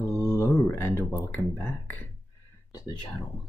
Hello and welcome back to the channel.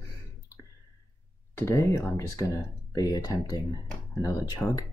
Today I'm just gonna be attempting another chug.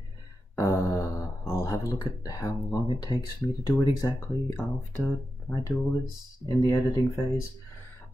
Uh, I'll have a look at how long it takes me to do it exactly after I do all this in the editing phase.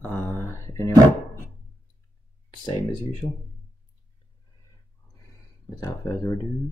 Uh, anyway, same as usual. Without further ado,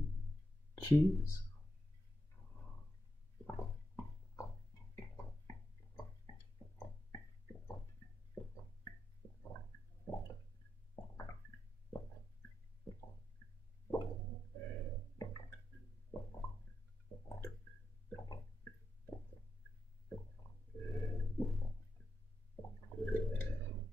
cheers.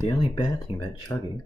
The only bad thing about chugging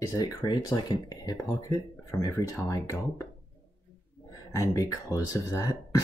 is that it creates like an air pocket from every time I gulp. And because of that,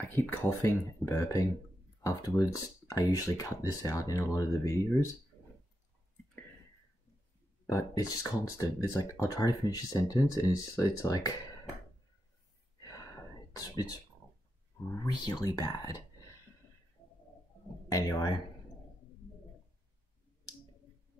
I keep coughing and burping afterwards. I usually cut this out in a lot of the videos. But it's just constant. It's like I'll try to finish a sentence and it's it's like it's it's really bad. Anyway,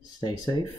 stay safe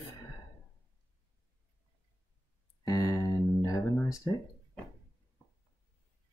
and have a nice day.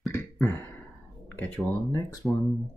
Catch you all on the next one.